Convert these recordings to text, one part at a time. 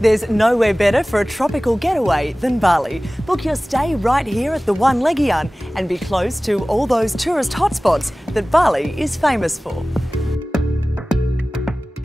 There's nowhere better for a tropical getaway than Bali. Book your stay right here at the One Legian and be close to all those tourist hotspots that Bali is famous for.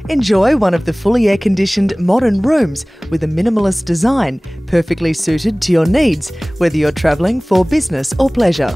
Enjoy one of the fully air conditioned modern rooms with a minimalist design, perfectly suited to your needs, whether you're travelling for business or pleasure.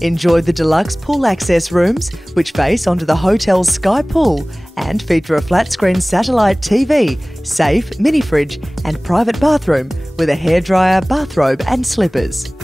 Enjoy the deluxe pool access rooms, which face onto the hotel's sky pool and feature a flat screen satellite TV, safe, mini fridge, and private bathroom with a hairdryer, bathrobe, and slippers.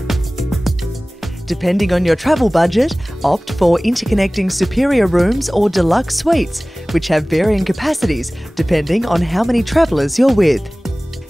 Depending on your travel budget, opt for interconnecting superior rooms or deluxe suites, which have varying capacities depending on how many travellers you're with.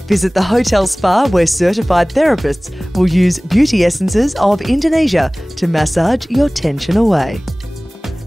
Visit the hotel spa where certified therapists will use beauty essences of Indonesia to massage your tension away.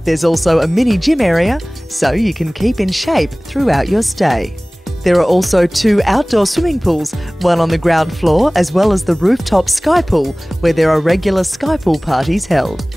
There's also a mini gym area so you can keep in shape throughout your stay. There are also two outdoor swimming pools, one on the ground floor as well as the rooftop sky pool where there are regular sky pool parties held.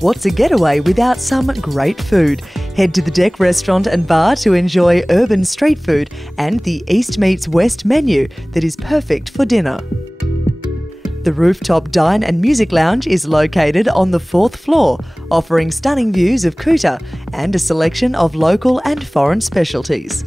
What's a getaway without some great food? Head to the Deck restaurant and bar to enjoy urban street food and the East Meets West menu that is perfect for dinner. The rooftop dine and music lounge is located on the fourth floor, offering stunning views of Kuta and a selection of local and foreign specialties.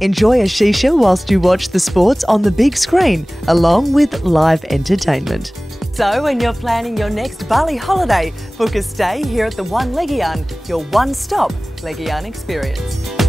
Enjoy a shisha whilst you watch the sports on the big screen, along with live entertainment. So, when you're planning your next Bali holiday, book a stay here at the One Legian, your one stop Legian experience.